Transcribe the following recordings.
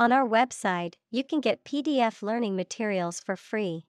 On our website, you can get PDF learning materials for free.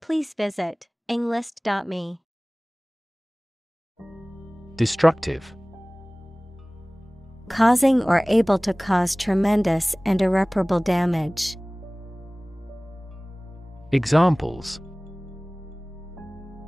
Please visit englist.me. Destructive. Causing or able to cause tremendous and irreparable damage. Examples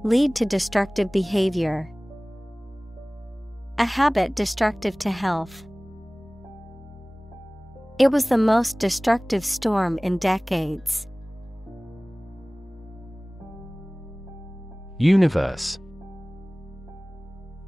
Lead to destructive behavior. A habit destructive to health. It was the most destructive storm in decades. Universe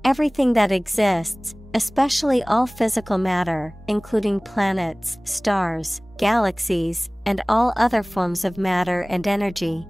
Everything that exists, especially all physical matter, including planets, stars, galaxies, and all other forms of matter and energy.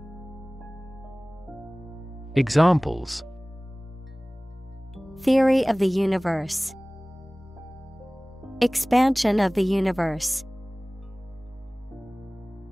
Examples Theory of the universe. Expansion of the universe.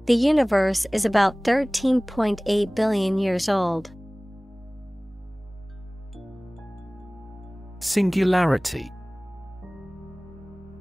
The universe is about 13.8 billion years old. Singularity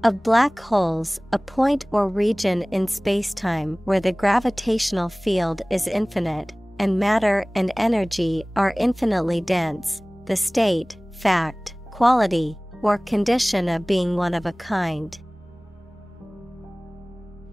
Of black holes, a point or region in spacetime where the gravitational field is infinite, and matter and energy are infinitely dense, the state, fact, quality, or condition of being one of a kind.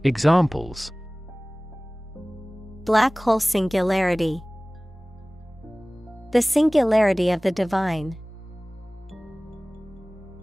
Examples Black hole singularity. The singularity of the divine.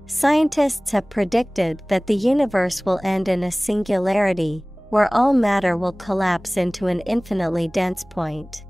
Scientists have predicted that the universe will end in a singularity, where all matter will collapse into an infinitely dense point.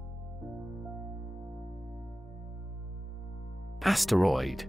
Asteroid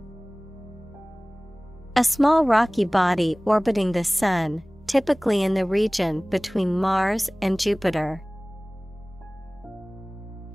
A small rocky body orbiting the Sun, typically in the region between Mars and Jupiter.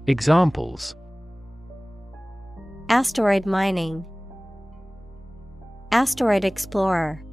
Examples Asteroid mining. Asteroid explorer.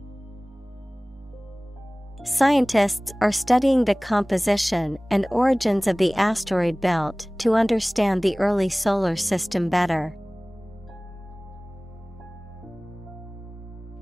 Scientists are studying the composition and origins of the asteroid belt to understand the early solar system better.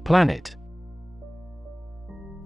Planet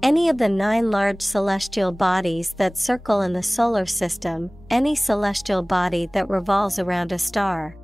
Any of the nine large celestial bodies that circle in the solar system, any celestial body that revolves around a star.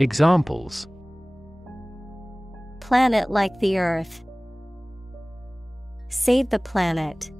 Examples Planet like the Earth. Save the planet.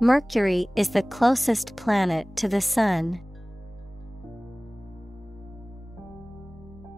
Mercury is the closest planet to the Sun.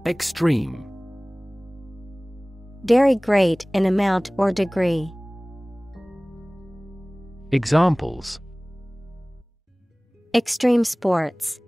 Extreme Very great in amount or degree. Examples Extreme sports.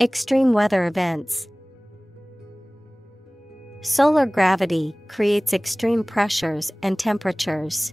Extreme weather events. Solar gravity creates extreme pressures and temperatures.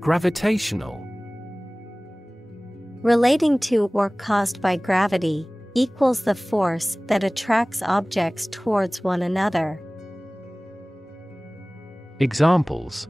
Gravitational Relating to or caused by gravity equals the force that attracts objects towards one another. Examples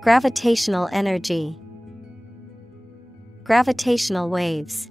Gravitational energy. Gravitational waves.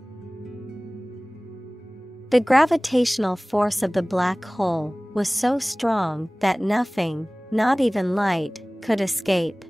The gravitational force of the black hole was so strong that nothing, not even light, could escape.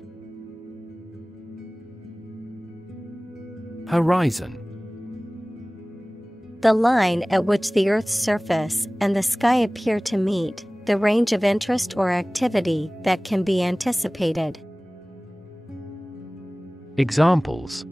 Horizon The line at which the Earth's surface and the sky appear to meet, the range of interest or activity that can be anticipated. Examples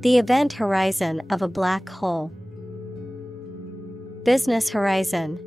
The event horizon of a black hole. Business horizon.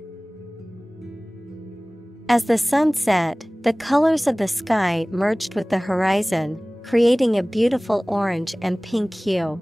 As the sun set, the colors of the sky merged with the horizon, creating a beautiful orange and pink hue.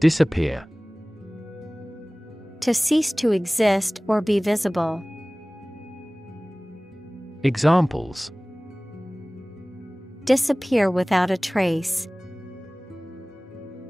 Disappear To cease to exist or be visible. Examples Disappear without a trace.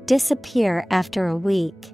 Disappear after a week.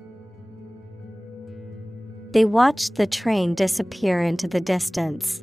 They watched the train disappear into the distance.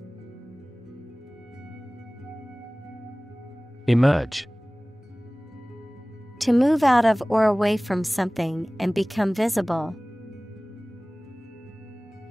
Emerge To move out of or away from something and become visible.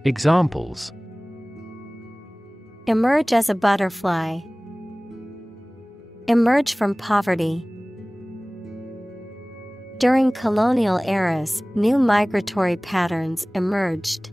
Examples Emerge as a butterfly. Emerge from poverty. During colonial eras, new migratory patterns emerged.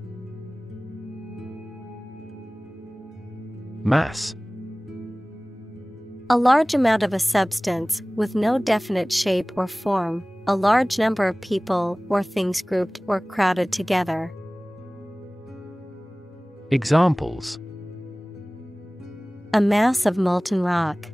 Mass A large amount of a substance with no definite shape or form, a large number of people or things grouped or crowded together. Examples A mass of molten rock.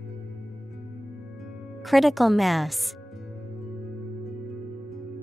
Critical mass.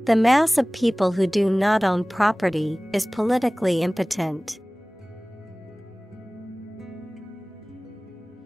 The mass of people who do not own property is politically impotent.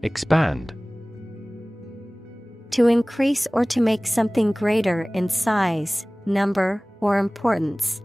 Expand To increase or to make something greater in size, number, or importance.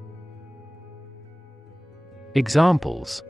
Examples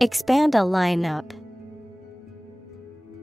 Expand a lineup.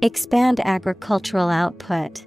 Expand agricultural output.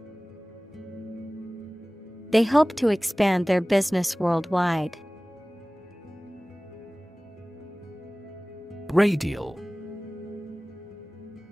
They hope to expand their business worldwide. Radial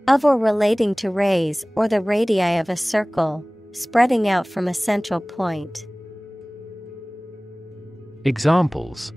Of or relating to rays or the radii of a circle, spreading out from a central point. Examples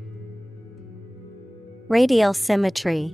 Radial symmetry.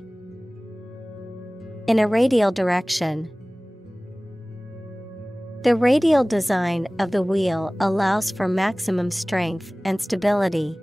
In a radial direction. The radial design of the wheel allows for maximum strength and stability.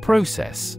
Process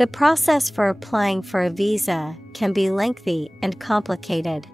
The process for applying for a visa can be lengthy and complicated.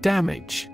Damage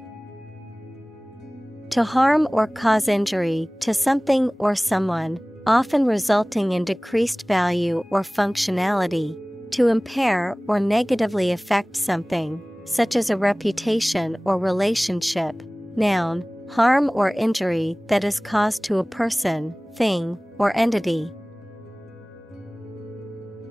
To harm or cause injury to something or someone, often resulting in decreased value or functionality. To impair or negatively affect something, such as a reputation or relationship. Noun, harm or injury that is caused to a person, thing, or entity.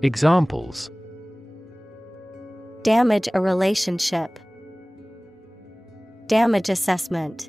Examples Damage a relationship. Damage assessment.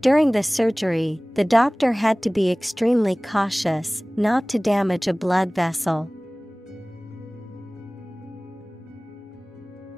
During the surgery, the doctor had to be extremely cautious not to damage a blood vessel.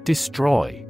Destroy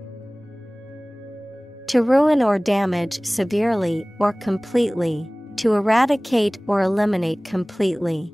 To ruin or damage severely or completely, to eradicate or eliminate completely.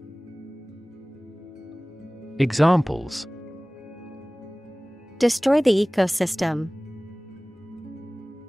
Examples Destroy the ecosystem.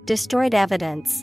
Destroyed evidence.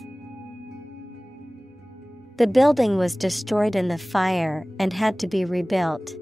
The building was destroyed in the fire and had to be rebuilt.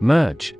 Merge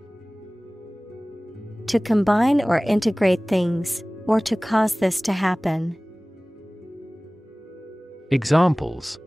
To combine or integrate things, or to cause this to happen. Examples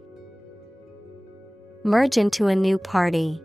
Merge into a new party.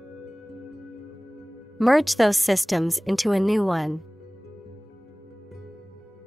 Merge those systems into a new one.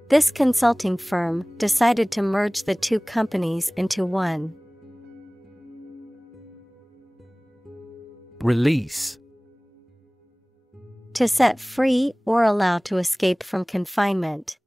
This consulting firm decided to merge the two companies into one. Release To set free or allow to escape from confinement.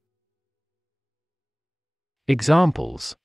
Examples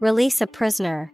Release a prisoner.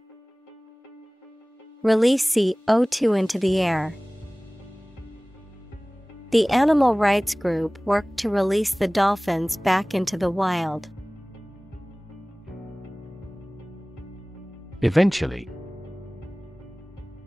Release CO2 into the air. The animal rights group worked to release the dolphins back into the wild. Eventually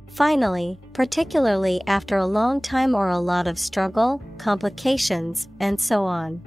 Finally, particularly after a long time or a lot of struggle, complications, and so on.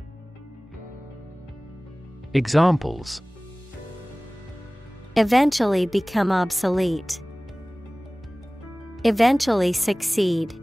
Examples Eventually become obsolete. Eventually succeed.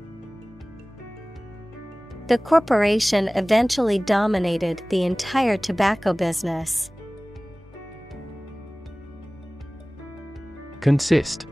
The corporation eventually dominated the entire tobacco business. Consist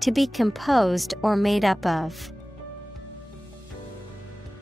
To be composed or made up of.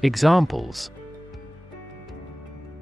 Examples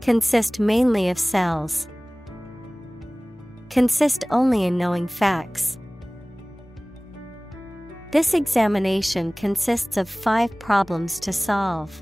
Consist mainly of cells. Consist only in knowing facts. This examination consists of five problems to solve.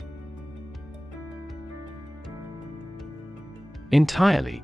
Entirely.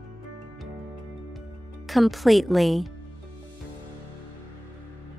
Completely.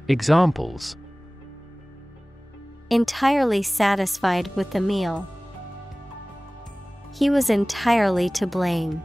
Examples Entirely satisfied with the meal. He was entirely to blame.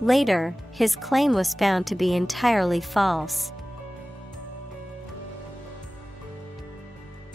Later, his claim was found to be entirely false.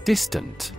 Distant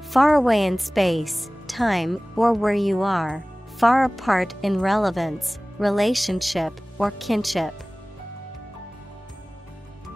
Far away in space, time, or where you are, far apart in relevance, relationship, or kinship.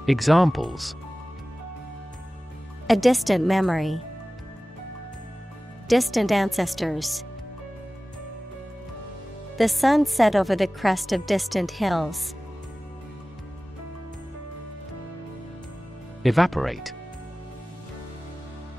Examples A distant memory. Distant ancestors. The sun set over the crest of distant hills. Evaporate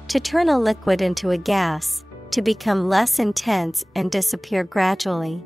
To turn a liquid into a gas, to become less intense and disappear gradually.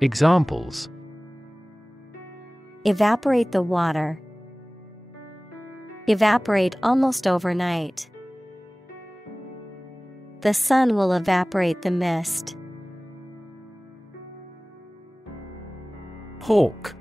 Examples Evaporate the water. Evaporate almost overnight. The sun will evaporate the mist. Hawk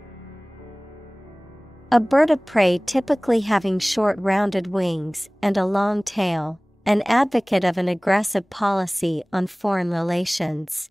A bird of prey typically having short rounded wings and a long tail, an advocate of an aggressive policy on foreign relations.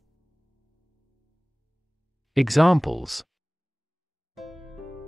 Examples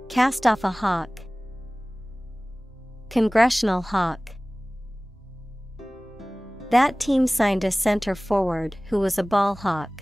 Cast off a hawk. Congressional hawk. That team signed a center forward who was a ball hawk.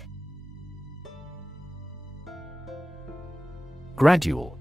Gradual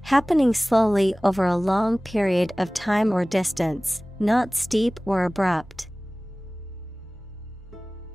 Happening slowly over a long period of time or distance, not steep or abrupt.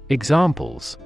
Examples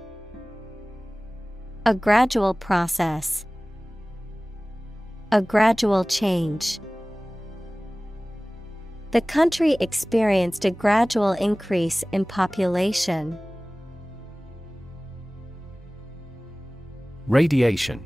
A gradual process. A gradual change. The country experienced a gradual increase in population. Radiation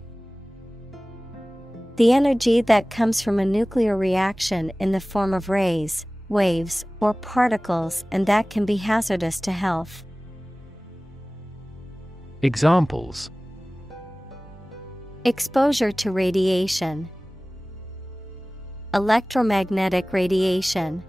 The energy that comes from a nuclear reaction in the form of rays, waves, or particles and that can be hazardous to health. Examples Exposure to radiation. Electromagnetic radiation.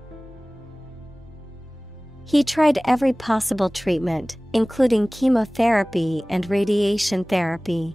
He tried every possible treatment, including chemotherapy and radiation therapy.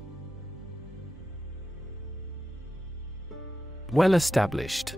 Well established.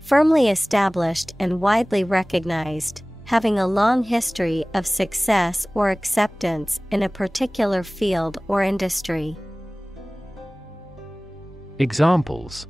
Firmly established and widely recognized, having a long history of success or acceptance in a particular field or industry. Examples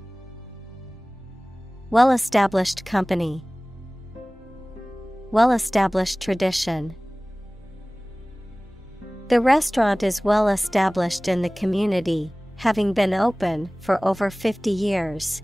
Well established company. Well established tradition. The restaurant is well established in the community, having been open for over 50 years.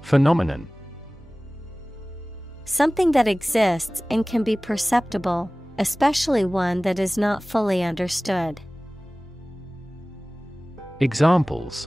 Phenomenon Something that exists and can be perceptible, especially one that is not fully understood. Examples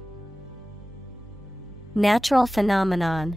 Natural phenomenon,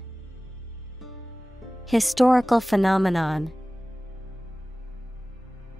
Historical phenomenon.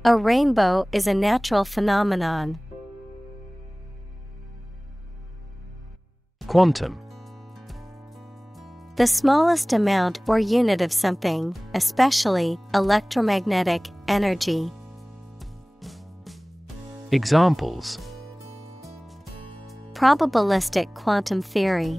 A rainbow is a natural phenomenon. Quantum The smallest amount or unit of something, especially electromagnetic energy. Examples Probabilistic quantum theory.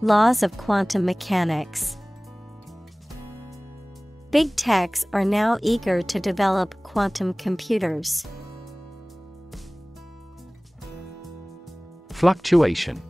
Laws of quantum mechanics. Big techs are now eager to develop quantum computers. Fluctuation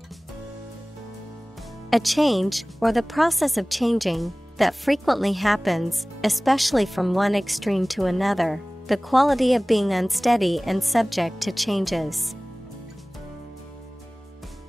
A change, or the process of changing, that frequently happens, especially from one extreme to another, the quality of being unsteady and subject to changes.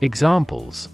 Examples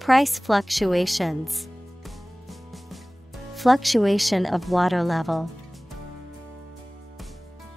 Price fluctuations, Fluctuation of water level.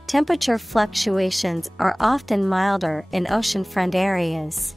Temperature fluctuations are often milder in oceanfront areas.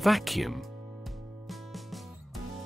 Vacuum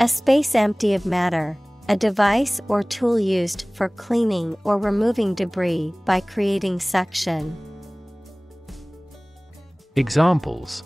A space empty of matter, a device or tool used for cleaning or removing debris by creating suction. Examples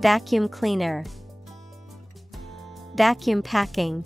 Vacuum cleaner, Vacuum packing.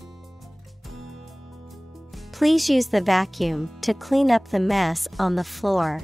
Please use the vacuum to clean up the mess on the floor.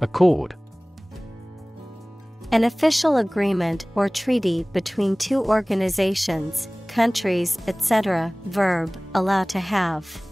Accord An official agreement or treaty between two organizations, countries, etc. Verb, allow to have.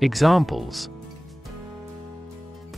Examples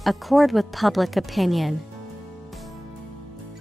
Accord with public opinion.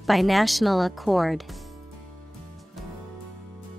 By national accord.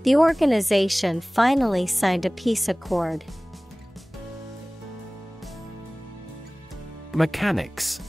The organization finally signed a peace accord. Mechanics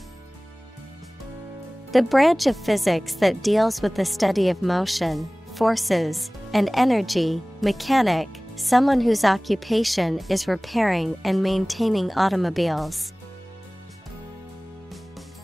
The branch of physics that deals with the study of motion, forces, and energy, mechanic, someone whose occupation is repairing and maintaining automobiles.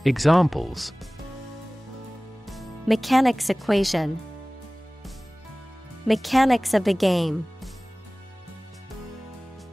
Examples Mechanics equation, Mechanics of the game.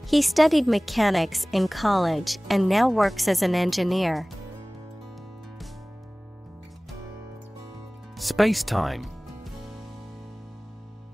He studied mechanics in college and now works as an engineer. Spacetime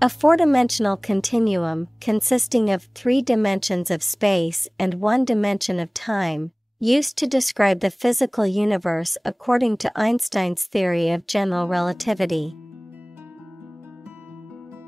A four dimensional continuum consisting of three dimensions of space and one dimension of time, used to describe the physical universe according to Einstein's theory of general relativity.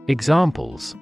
Examples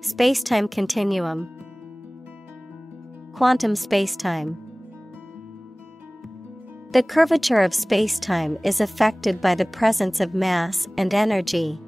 Spacetime continuum, Quantum spacetime. The curvature of spacetime is affected by the presence of mass and energy.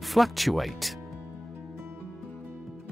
Fluctuate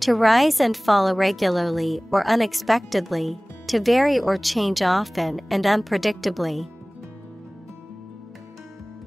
To rise and fall irregularly or unexpectedly, to vary or change often and unpredictably.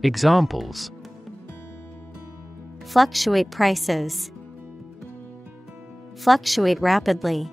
Examples Fluctuate prices. Fluctuate rapidly.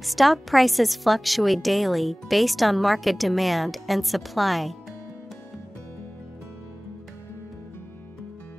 Stock prices fluctuate daily based on market demand and supply.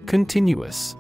Continuous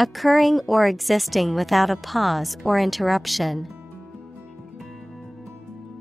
Occurring or existing without a pause or interruption.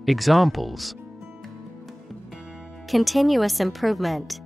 Examples Continuous improvement.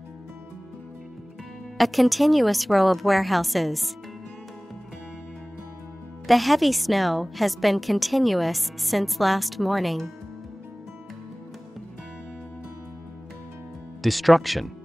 A continuous row of warehouses. The heavy snow has been continuous since last morning. Destruction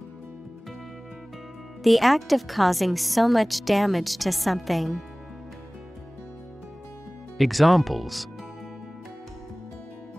The act of causing so much damage to something. Examples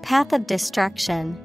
Path of destruction.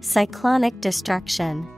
Cyclonic destruction.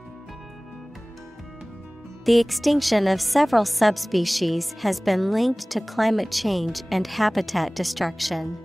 The extinction of several subspecies has been linked to climate change and habitat destruction.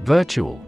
Virtual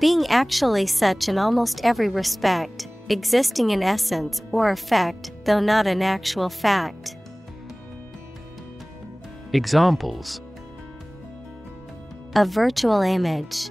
Being actually such in almost every respect, existing in essence or effect, though not an actual fact. Examples A virtual image.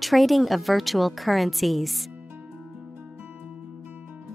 Trading of virtual currencies.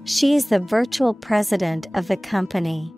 She is the virtual president of the company.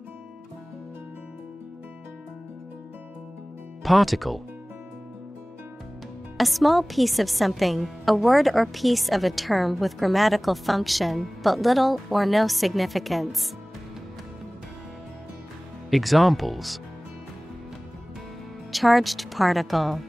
Particle A small piece of something, a word or piece of a term with grammatical function, but little or no significance. Examples Charged particle,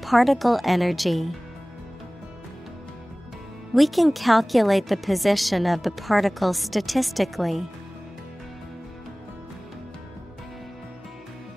particle energy. We can calculate the position of the particle statistically.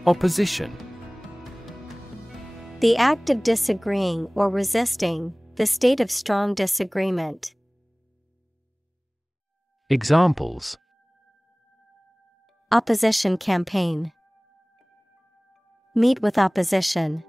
Opposition The act of disagreeing or resisting, the state of strong disagreement. Examples Opposition campaign. Meet with opposition.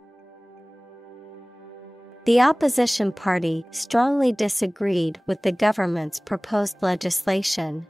The opposition party strongly disagreed with the government's proposed legislation.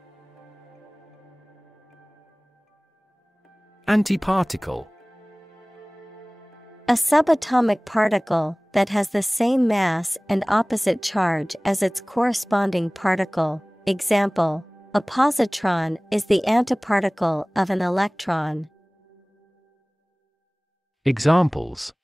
Antiparticle A subatomic particle that has the same mass and opposite charge as its corresponding particle. Example A positron is the antiparticle of an electron. Examples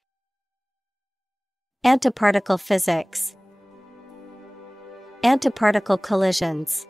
Antiparticle physics, Antiparticle collisions.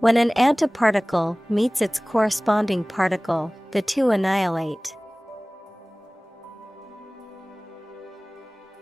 When an antiparticle meets its corresponding particle, the two annihilate.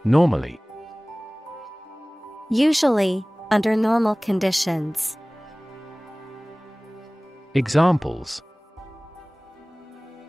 Normally Usually, under normal conditions. Examples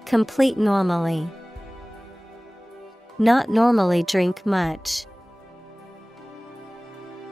Complete normally. Not normally drink much.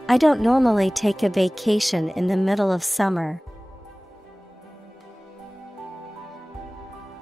I don't normally take a vacation in the middle of summer.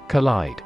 Collide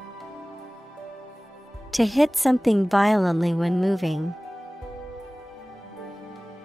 To hit something violently when moving.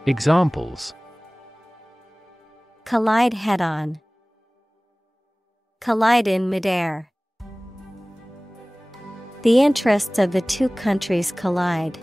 Examples Collide head on. Collide in midair. The interests of the two countries collide.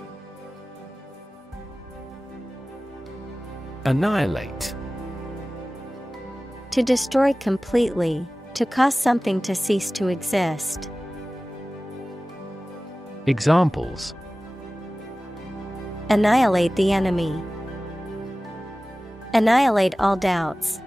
Annihilate To destroy completely, to cause something to cease to exist. Examples Annihilate the enemy. Annihilate all doubts.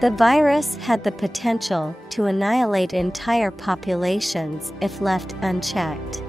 The virus had the potential to annihilate entire populations if left unchecked.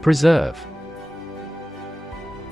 Preserve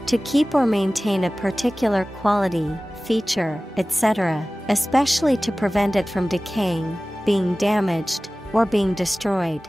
To keep or maintain a particular quality, feature, etc., especially to prevent it from decaying, being damaged, or being destroyed.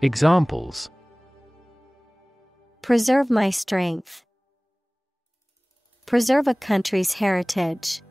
Examples Preserve my strength. Preserve a country's heritage.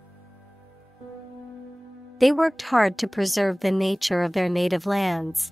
They worked hard to preserve the nature of their native lands.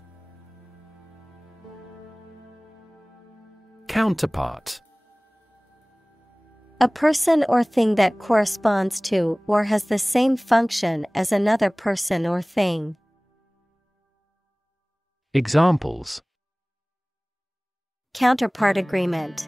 Counterpart A person or thing that corresponds to or has the same function as another person or thing. Examples Counterpart agreement.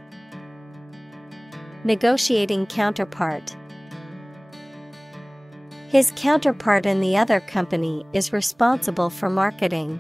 Negotiating counterpart. His counterpart in the other company is responsible for marketing.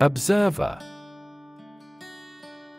Observer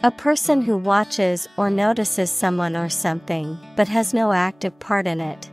A person who watches or notices someone or something, but has no active part in it.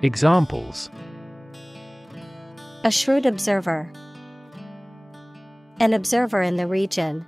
Examples A shrewd observer. An observer in the region.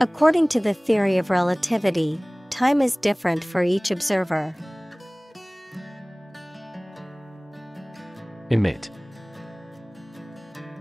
According to the theory of relativity, time is different for each observer. Emit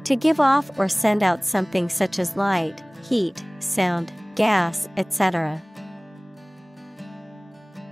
To give off or send out something such as light, heat, sound, gas, etc.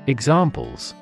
Examples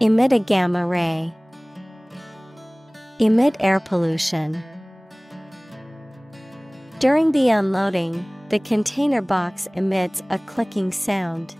Emit a gamma ray. Emit air pollution. During the unloading, the container box emits a clicking sound.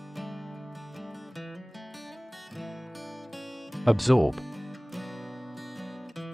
Absorb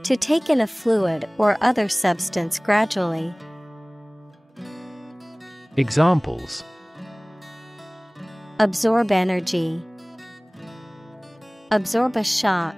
To take in a fluid or other substance gradually. Examples Absorb energy. Absorb a shock.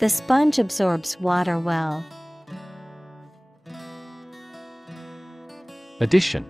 The sponge absorbs water well. Addition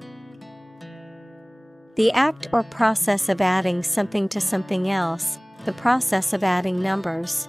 The act or process of adding something to something else, the process of adding numbers.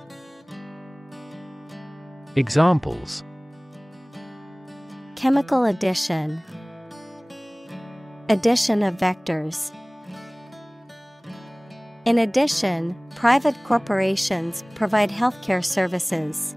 Examples Chemical addition, Addition of vectors. In addition, private corporations provide healthcare services.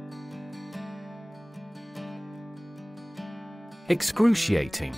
Excruciating.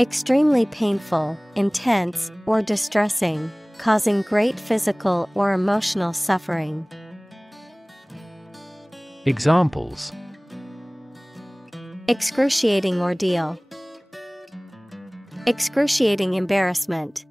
Extremely painful, intense, or distressing, causing great physical or emotional suffering. Examples Excruciating ordeal, excruciating embarrassment.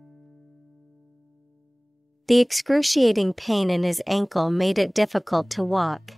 The excruciating pain in his ankle made it difficult to walk.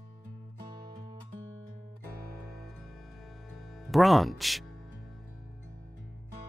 Branch.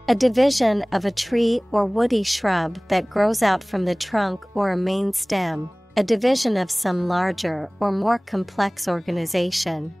A division of a tree or woody shrub that grows out from the trunk or a main stem, a division of some larger or more complex organization.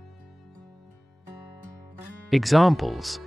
Examples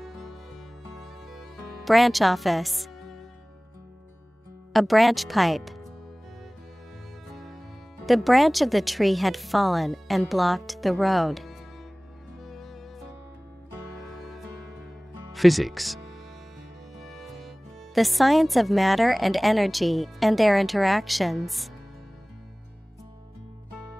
Branch office, a branch pipe. The branch of the tree had fallen and blocked the road. Physics. The science of matter and energy and their interactions.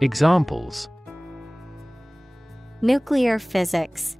Examples Nuclear physics,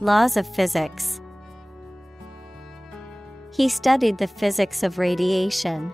Laws of physics. He studied the physics of radiation.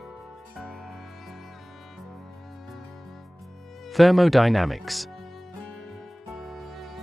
Thermodynamics.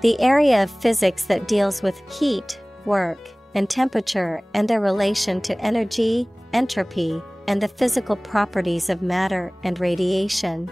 The area of physics that deals with heat, work, and temperature and their relation to energy, entropy, and the physical properties of matter and radiation.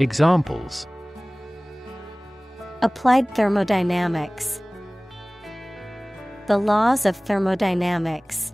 Examples Applied thermodynamics. The laws of thermodynamics.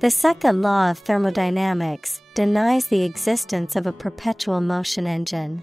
The second law of thermodynamics denies the existence of a perpetual motion engine.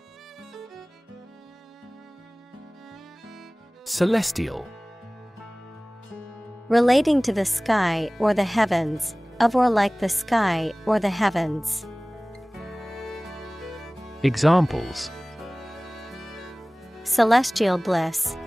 Celestial. Relating to the sky or the heavens, of or like the sky or the heavens. Examples Celestial bliss,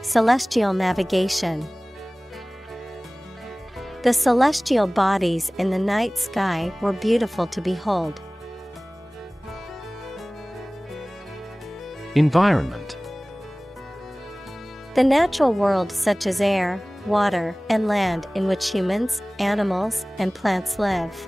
Celestial navigation. The celestial bodies in the night sky were beautiful to behold. Environment. The natural world, such as air, water, and land, in which humans, animals, and plants live.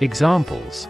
Examples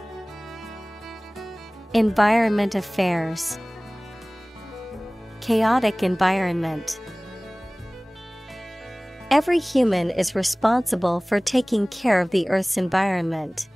Environment affairs, Chaotic environment. Every human is responsible for taking care of the Earth's environment.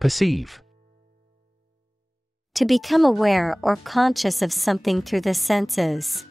Perceive. To become aware or conscious of something through the senses.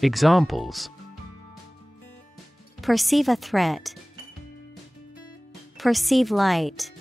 Examples Perceive a threat. Perceive light.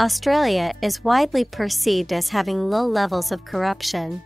Australia is widely perceived as having low levels of corruption.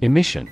Emission.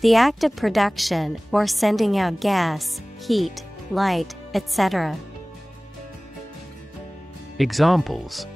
The act of production or sending out gas, heat, light, etc. Examples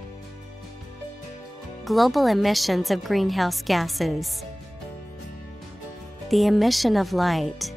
Global emissions of greenhouse gases. The emission of light.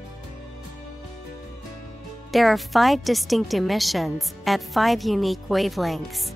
There are five distinct emissions at five unique wavelengths.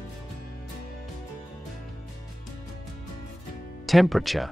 Temperature.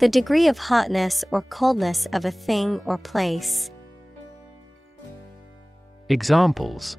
The degree of hotness or coldness of a thing or place. Examples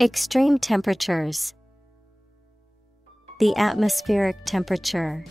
Extreme temperatures. The atmospheric temperature.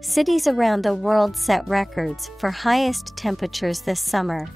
Cities around the world set records for highest temperatures this summer.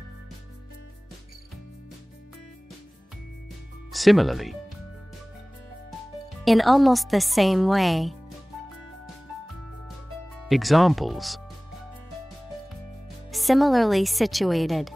Similarly. In almost the same way. Examples Similarly situated.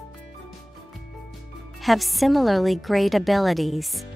Have similarly great abilities.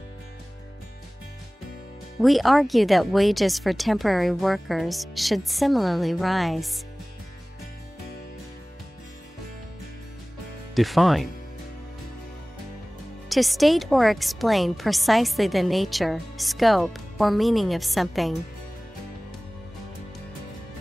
We argue that wages for temporary workers should similarly rise. Define To state or explain precisely the nature, scope, or meaning of something.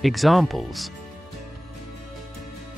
Examples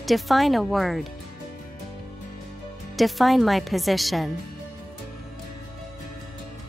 Define a word. Define my position.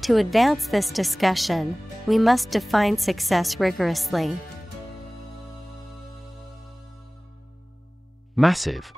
To advance this discussion, we must define success rigorously. Massive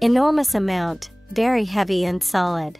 Enormous amount, very heavy and solid.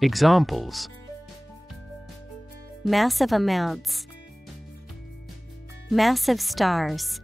Examples Massive amounts. Massive stars.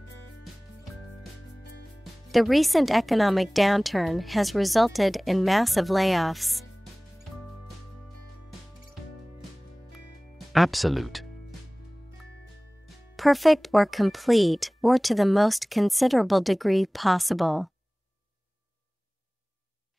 The recent economic downturn has resulted in massive layoffs. Absolute Perfect or complete, or to the most considerable degree possible.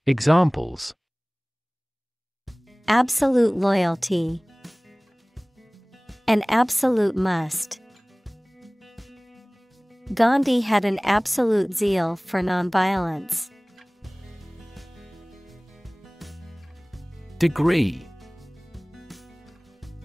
Examples Absolute loyalty. An absolute must. Gandhi had an absolute zeal for nonviolence. Degree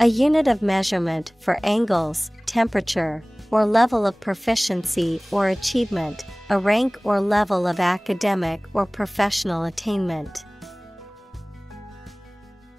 A unit of measurement for angles, temperature, or level of proficiency or achievement, a rank or level of academic or professional attainment.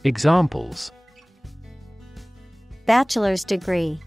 Examples Bachelor's degree,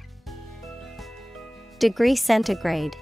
Degree centigrade.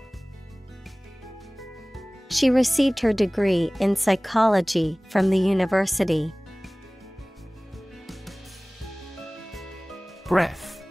She received her degree in psychology from the university. Breath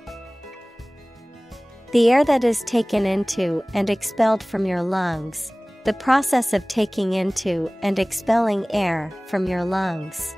The air that is taken into and expelled from your lungs. The process of taking into and expelling air from your lungs.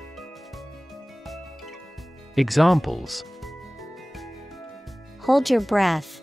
Examples Hold your breath.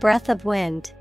Breath of wind.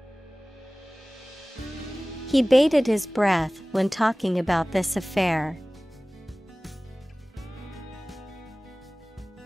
He bated his breath when talking about this affair.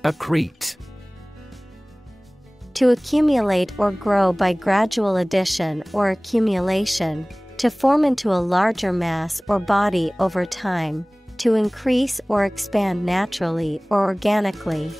Accrete To accumulate or grow by gradual addition or accumulation, to form into a larger mass or body over time, to increase or expand naturally or organically.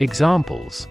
Examples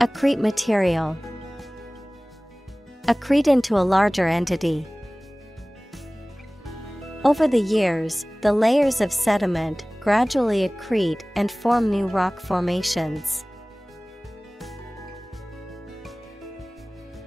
Accrete material. Accrete into a larger entity. Over the years, the layers of sediment gradually accrete and form new rock formations.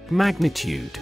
Magnitude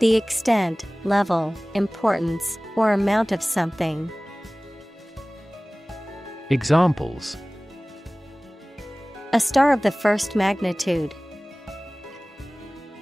The extent, level, importance, or amount of something. Examples A star of the first magnitude.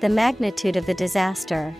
The magnitude of the disaster.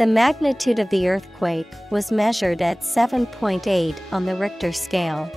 The magnitude of the earthquake was measured at 7.8 on the Richter scale.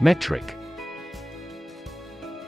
Metric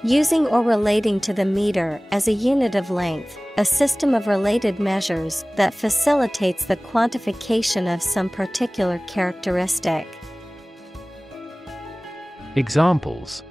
Using or relating to the meter as a unit of length, a system of related measures that facilitates the quantification of some particular characteristic. Examples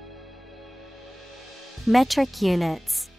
Metric units.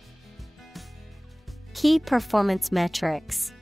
Key performance metrics.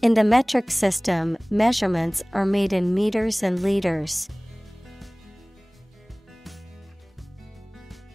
In the metric system, measurements are made in meters and liters.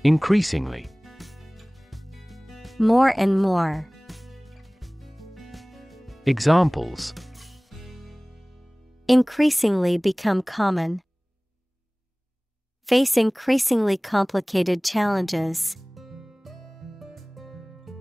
Increasingly More and more. Examples Increasingly become common. Face increasingly complicated challenges.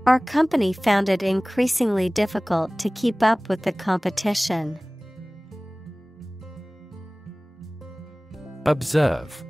Our company found it increasingly difficult to keep up with the competition. Observe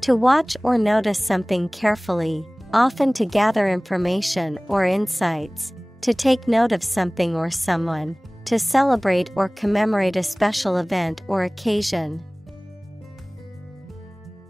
To watch or notice something carefully, often to gather information or insights, to take note of something or someone, To celebrate or commemorate a special event or occasion.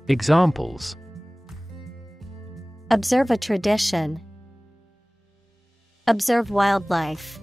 Examples Observe a tradition. Observe wildlife.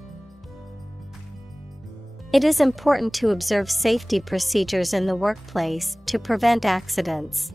It is important to observe safety procedures in the workplace to prevent accidents.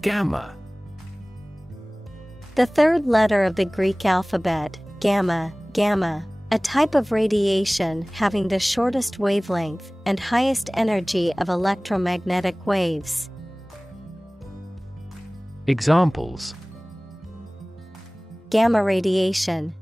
Gamma The third letter of the Greek alphabet, gamma, gamma, a type of radiation having the shortest wavelength and highest energy of electromagnetic waves. Examples Gamma radiation,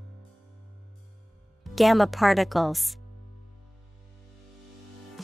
Gamma particles.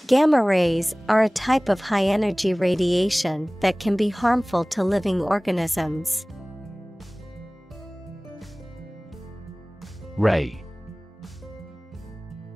Gamma rays are a type of high energy radiation that can be harmful to living organisms. Ray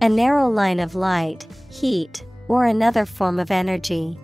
A narrow line of light, heat, or another form of energy.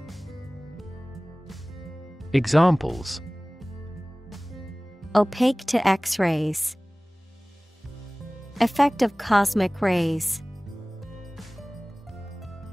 Examples Opaque to X rays. Effect of cosmic rays.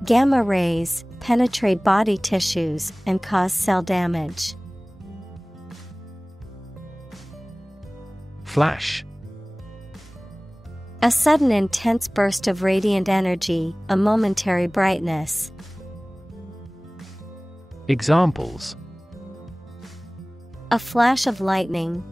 Gamma rays penetrate body tissues and cause cell damage. Flash A sudden intense burst of radiant energy, a momentary brightness. Examples A flash of lightning.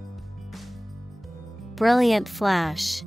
Brilliant flash.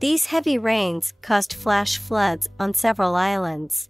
These heavy rains caused flash floods on several islands.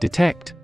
Detect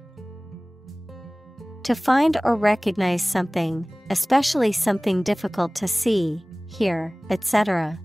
To find or recognize something, especially something difficult to see, hear, etc.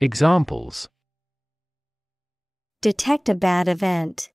Examples Detect a bad event.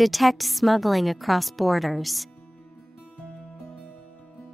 Detect smuggling across borders.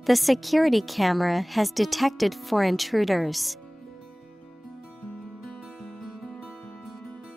The security camera has detected four intruders.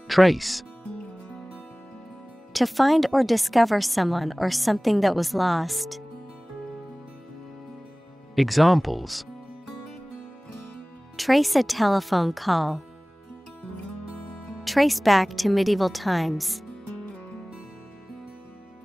Trace To find or discover someone or something that was lost. Examples Trace a telephone call. Trace back to medieval times.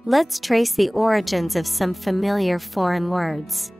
Let's trace the origins of some familiar foreign words.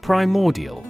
Primordial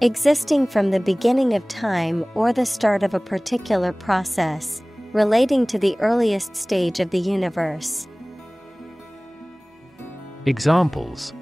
Existing from the beginning of time or the start of a particular process, relating to the earliest stage of the universe. Examples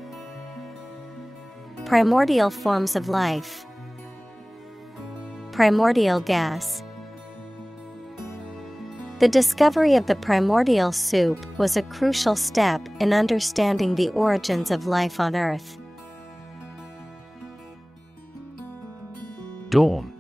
Primordial forms of life. Primordial gas. The discovery of the primordial soup was a crucial step in understanding the origins of life on Earth. Dawn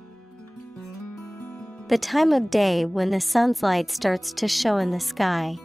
The time of day when the sun's light starts to show in the sky.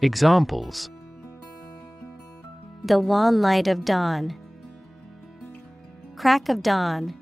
Examples The wan light of dawn. Crack of dawn.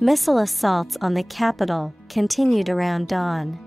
Missile assaults on the capital continued around dawn.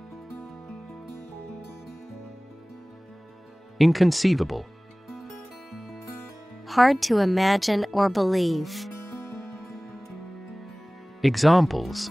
Inconceivable Hard to imagine or believe. Examples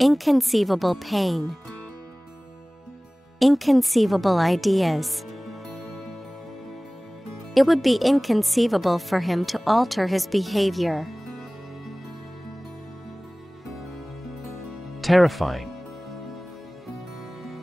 Inconceivable pain. Inconceivable ideas. It would be inconceivable for him to alter his behavior. Terrifying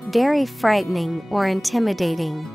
Very frightening or intimidating.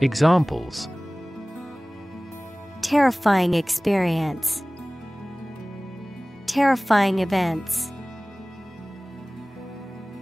Examples Terrifying experience. Terrifying events.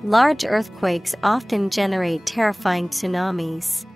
Large earthquakes often generate terrifying tsunamis.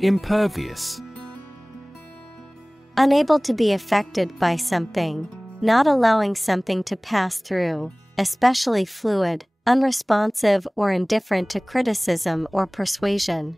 Impervious Unable to be affected by something, not allowing something to pass through, especially fluid, unresponsive or indifferent to criticism or persuasion.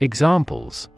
Examples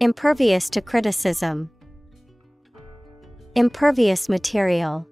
Impervious to criticism. Impervious material.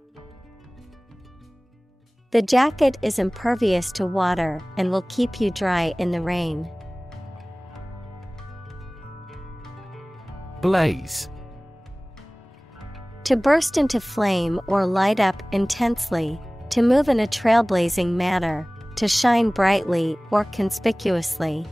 The jacket is impervious to water and will keep you dry in the rain. Blaze. To burst into flame or light up intensely, to move in a trailblazing manner, to shine brightly or conspicuously.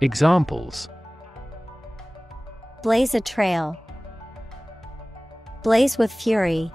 Examples Blaze a trail. Blaze with fury.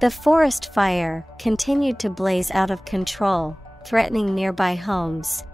The forest fire continued to blaze out of control, threatening nearby homes.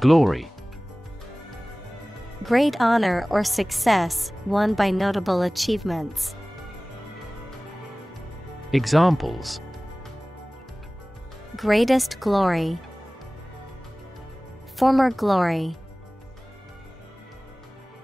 Glory. Great honor or success won by notable achievements. Examples Greatest glory. Former glory.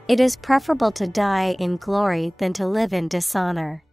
It is preferable to die in glory than to live in dishonor.